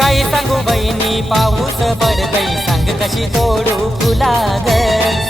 बहिणी पाऊस पडतय. सांग कशी तोडू फुला ग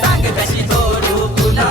सांग कशी तोडू फुला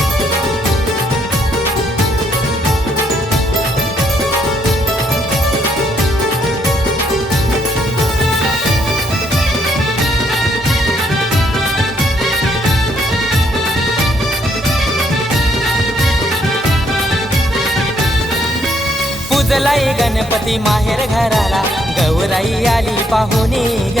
पूजलाई गणपती माहेर घराला. गौराई आली पाहुणी ग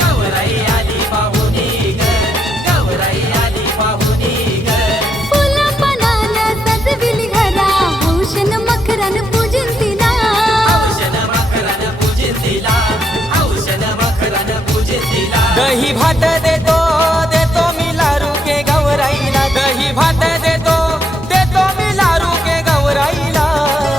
गौराई आली पाहुणी ग गौराई आली पाहुणी ग फुलं पानानं सजविली घरा. हौशन मकरन पूजन तिला. औषध मकरन पूजित दिला औषध मकरन पूजित दिला दही भात देतो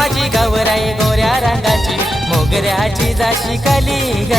माझी गवराई गोऱ्या रंगाची मोगऱ्याची जाशी कली ग.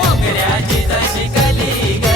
मोगऱ्याची जशी कली ग.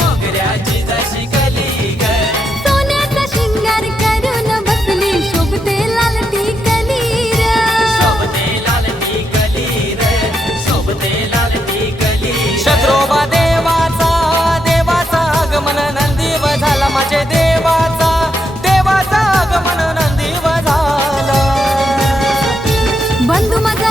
मोगऱ्याची जशी कली